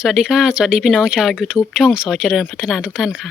สวัสดีค่ะ สวัสดีพี่น้องชาว YouTube ช่องสอเจริญพัฒนาทุกท่านค่ะ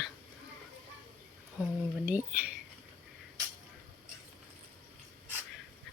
โอ้วันนี้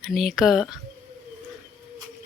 อันนี้ก็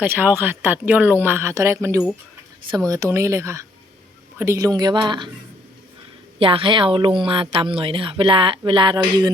กระเช้าค่ะ ตัดย่นลงมาค่ะ ตอนแรกมันอยู่เสมอตรงนี้เลยค่ะ พอดีลุงแกว่า อยากให้เอาลงมาต่ำหน่อยนะคะ เวลาเวลาเรายืน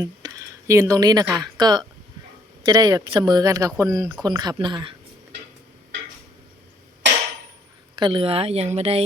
ยืนตรงนี้นะคะ ก็จะได้แบบเสมอกันกับคนคนขับนะคะ ก็เหลือยังไม่ได้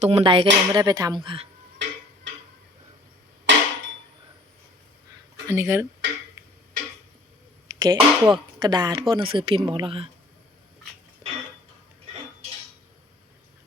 ตรงบันไดก็ยังไม่ได้ไปทำค่ะ อันนี้ก็ แกะพวกกระดาษพวกหนังสือพิมพ์ออกแล้วค่ะ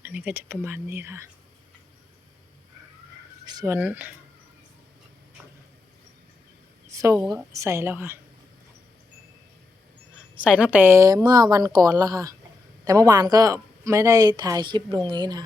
อันนี้ก็จะประมาณนี้ค่ะ ส่วน โซ่ก็ใส่แล้วค่ะใส่ตั้งแต่เมื่อวันก่อนแล้วค่ะ แต่เมื่อวานก็ ไม่ได้ถ่ายคลิปลงนี้นะ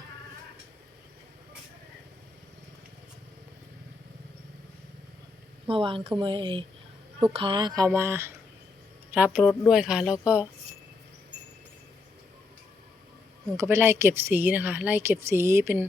เมื่อวานก็มีลูกค้าเขามา รับรถด้วยค่ะ แล้วก็ผมก็ไปไล่เก็บสีนะคะ ไล่เก็บสีเป็น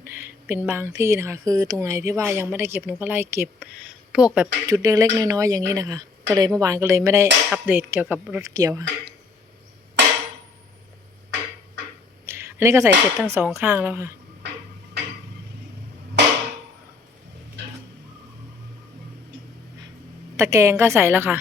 เป็นบางที่นะคะ คือตรงไหนที่ว่ายังไม่ได้เก็บหนูก็ไล่เก็บ พวกแบบจุดเล็กๆน้อยๆอย่างนี้นะคะ ก็เลยเมื่อวานก็เลยไม่ได้อัปเดตเกี่ยวกับรถเกี่ยวค่ะ อันนี้ก็ใส่เสร็จทั้งสองข้างแล้วค่ะ ตะแกรงก็ใส่แล้วค่ะ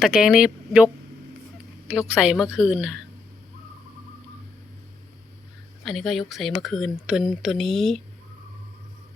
ตะแกรงนี่ยกยกใส่เมื่อคืนน่ะอันนี้ก็ยกใส่เมื่อคืน ตัวตัวนี้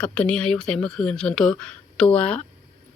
กับตัวนี้ค่ะยกใส่เมื่อคืน ส่วนตัวตัว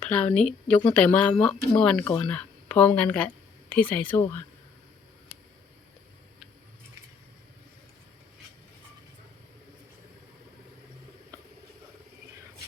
พราวนี้ยกตั้งแต่เมื่อเมื่อเมื่อวันก่อนน่ะพร้อมกันกับที่ใส่โซ่ค่ะ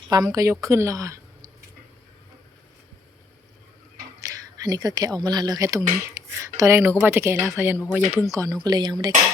ปั๊มก็ยกขึ้นแล้วค่ะ อันนี้ก็แกะออกมาแล้วเหลือแค่ตรงนี้ ตอนแรกหนูก็ว่าจะแกะแล้วสายันบอกว่าอย่าพึ่งก่อนหนูก็เลยยังไม่ได้แกะ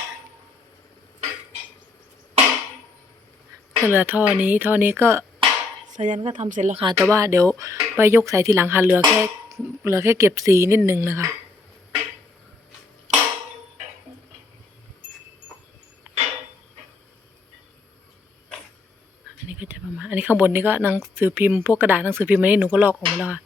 ก็เหลือท่อนี้ท่อนี้ก็สายันก็ทำเสร็จแล้วค่ะแต่ว่าเดี๋ยวไปยกใส่ทีหลังค่ะเหลือแค่เหลือแค่เก็บสีนิดนึงนะคะ อันนี้ก็จะประมาณ อันนี้ข้างบนนี้ก็หนังสือพิมพ์พวกกระดาษหนังสือพิมพ์อันนี้หนูก็ลอกออกมาแล้วค่ะ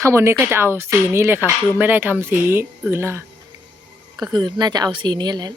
ข้างบนนี้ก็จะเอาสีนี้เลยค่ะ คือไม่ได้ทำสีอื่นละก็คือน่าจะเอาสีนี้แหละ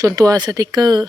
ส่วนตัวสติกเกอร์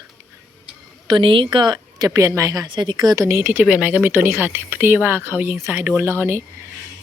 ตัวนี้ก็จะเปลี่ยนใหม่ค่ะสติกเกอร์ตัวนี้ที่จะเปลี่ยนใหม่ก็มีตัวนี้ค่ะที่ว่าเขายิงสายโดนแล้วคราวนี้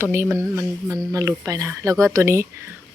ตรงนี้มันมันมันมันหลุดไปนะ แล้วก็ตัวนี้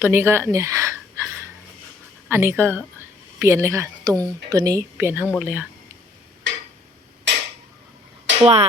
ตัวนี้ก็เนี่ย อันนี้ก็เปลี่ยนเลยค่ะ ตรงตัวนี้เปลี่ยนทั้งหมดเลยค่ะเพราะว่า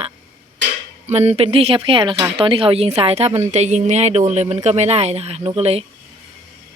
มันเป็นที่แคบๆนะคะ ตอนที่เขายิงสายถ้ามันจะยิงไม่ให้โดนเลยมันก็ไม่ได้นะคะนูก็เลย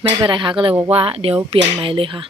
ไม่เป็นไรคะก็เลยบอกว่าเดี๋ยวเปลี่ยนใหม่เลยค่ะ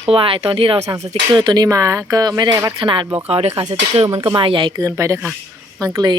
เพราะว่าไอตอนที่เราสั่งสติกเกอร์ตัวนี้มา ก็ไม่ได้วัดขนาดบอกเขาด้วยค่ะ สติกเกอร์มันก็มาใหญ่เกินไปด้วยค่ะ มันก็เลย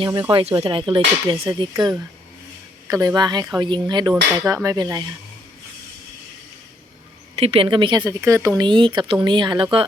ยังไม่ค่อยสวยเท่าไหร่ก็เลยจะเปลี่ยนสติกเกอร์ ก็เลยว่าให้เขายิงให้โดนไปก็ไม่เป็นไรค่ะ ที่เปลี่ยนก็มีแค่สติกเกอร์ตรงนี้กับตรงนี้ค่ะ แล้วก็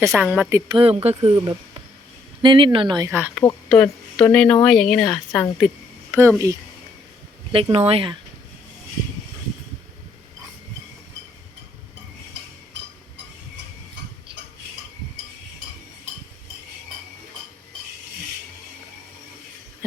จะสั่งมาติดเพิ่มก็คือแบบนิดๆหน่อยๆค่ะ พวกตัวตัวน้อยๆอย่างนี้นะคะสั่งติดเพิ่มอีกเล็กน้อยค่ะ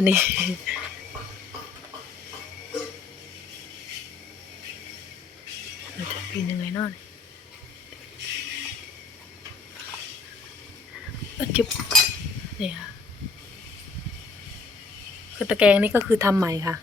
อันนี้ เราจะปีนยังไงนอนจุ๊บนี่ค่ะคือตะแกรงนี่ก็คือทำใหม่ค่ะ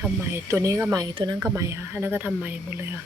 ทำใหม่ตัวนี้ก็ใหม่ตัวนั้นก็ใหม่ค่ะอันนั้นก็ทำใหม่หมดเลยค่ะ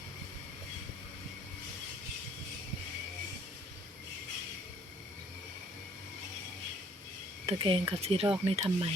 ะแกรงกับซีรอกนี่ทำใหม่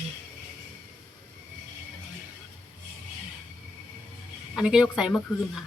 อันนี้ก็ยกใส่เมื่อคืนค่ะ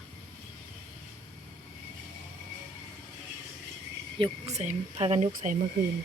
ยกใส่พากันยกใส่เมื่อคืน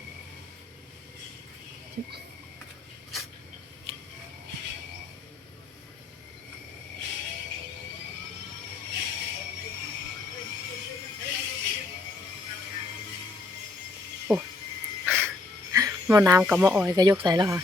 หม้อน้ำกับหม้อออยก็ยกใส่แล้วค่ะ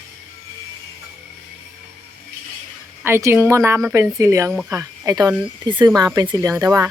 ไอจริงหม้อน้ำมันเป็นสีเหลืองมาค่ะ ไอตอนที่ซื้อมาเป็นสีเหลืองแต่ว่า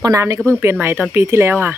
หม้อน้ำนี่ก็เพิ่งเปลี่ยนใหม่ตอนปีที่แล้วค่ะ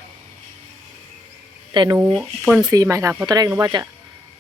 แต่หนูพ่นสีใหม่ค่ะเพราะตอนแรกหนูว่าจะ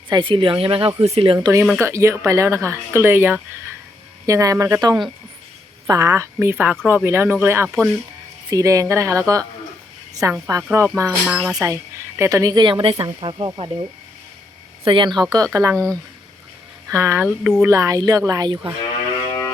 ใส่สีเหลืองใช่ไหมครับคือสีเหลืองตัวนี้มันก็เยอะไปแล้วนะคะ ก็เลยยังยังไงมันก็ต้องฝา มีฝาครอบอยู่แล้วหนูก็เลยอะพ่นสีแดงก็ได้ค่ะ แล้วก็สั่งฝาครอบมามามาใส่ แต่ตอนนี้ก็ยังไม่ได้สั่งฝาครอบค่ะเดี๋ยว สยันเขาก็กำลังหาดูลายเลือกลายอยู่ค่ะ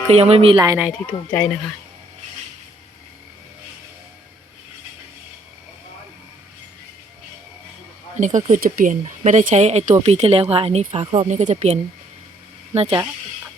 คือยังไม่มีลายไหนที่ถูกใจนะคะ อันนี้ก็คือจะเปลี่ยนไม่ได้ใช้ไอตัวปีที่แล้วค่ะ อันนี้ฝาครอบนี่ก็จะเปลี่ยน น่าจะ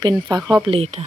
เป็นฝาครอบเลดค่ะ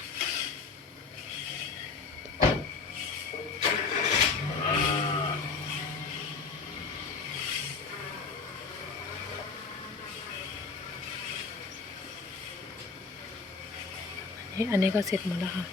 นนี้อันนี้ก็เสร็จหมดแล้วค่ะ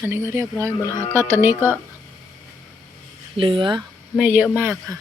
อันนี้ก็เรียบร้อยหมดแล้วค่ะ ก็ตอนนี้ก็เหลือไม่เยอะมากค่ะ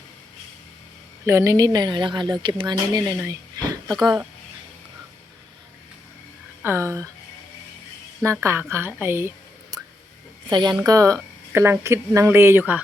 เหลือนิดๆหน่อยๆแล้วค่ะ เหลือเก็บงานนิดๆหน่อยๆ แล้วก็เออหน้ากากค่ะ ไอสายันก็กำลังคิดนังเลอยู่ค่ะ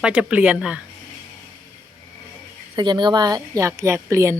ว่าจะเปลี่ยนค่ะ สายันก็ว่าอยากอยากเปลี่ยน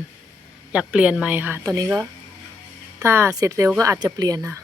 อยากเปลี่ยนใหม่ค่ะ ตอนนี้ก็ ถ้าเสร็จเร็วก็อาจจะเปลี่ยนนะ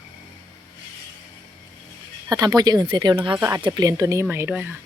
ถ้าทำพวกอย่างอื่นเสร็จเร็วนะคะ ก็อาจจะเปลี่ยนตัวนี้ใหม่ด้วยค่ะ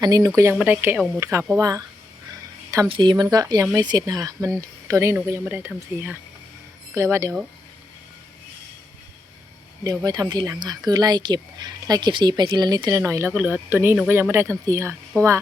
อันนี้หนูก็ยังไม่ได้แกะออกหมดค่ะ เพราะว่า ทำสีมันก็ยังไม่เสร็จนะคะ มันตัวนี้หนูก็ยังไม่ได้ทำสีค่ะ ก็เลยว่าเดี๋ยว เดี๋ยวไว้ทำทีหลังค่ะ คือไล่เก็บไล่เก็บสีไปทีละนิดทีละหน่อยแล้วก็เหลือตัวนี้หนูก็ยังไม่ได้ทำสีค่ะ เพราะว่า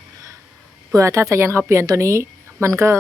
เผื่อถ้าสายันเขาเปลี่ยนตัวนี้ มันก็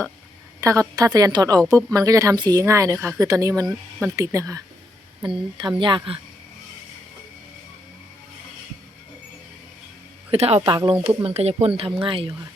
ถ้าเขาถ้าสายันถอดออกปุ๊บมันก็จะทำสีง่ายหน่อยค่ะ คือตอนนี้มันมันติดนะคะ มันทำยากค่ะคือถ้าเอาปากลงปุ๊บมันก็จะพ่นทำง่ายอยู่ค่ะ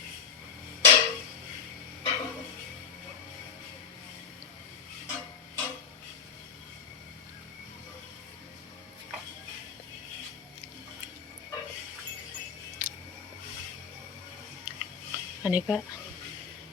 อันนี้ก็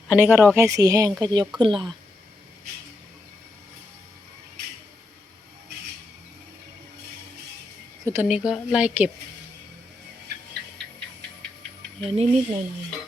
อันนี้ก็รอแค่สีแห้งก็จะยกขึ้นละค่ะคือตอนนี้ก็ไล่เก็บเดี๋ยวนิดๆหน่อยๆ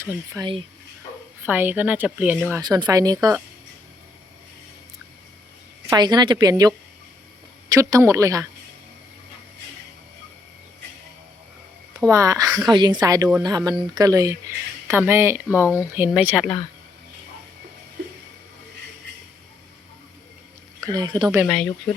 ส่วนไฟ ไฟก็น่าจะเปลี่ยนอยู่ค่ะส่วนไฟนี้ก็ ไฟก็น่าจะเปลี่ยนยกชุดทั้งหมดเลยค่ะ เพราะว่าเขายิงสายโดนนะคะ มันก็เลยทำให้มองเห็นไม่ชัดและค่ะก็เลยคือต้องเป็นไม้ยกชุด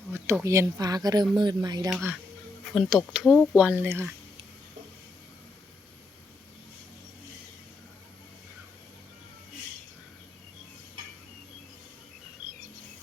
โอ้ตกเย็นฟ้าก็เริ่มมืดมาอีกแล้วค่ะ ฝนตกทุกวันเลยค่ะ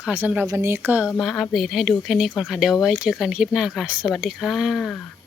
ค่ะสำหรับวันนี้ก็มาอัปเดตให้ดูแค่นี้ก่อนค่ะ เดี๋ยวไว้เจอกันคลิปหน้าค่ะ สวัสดีค่ะ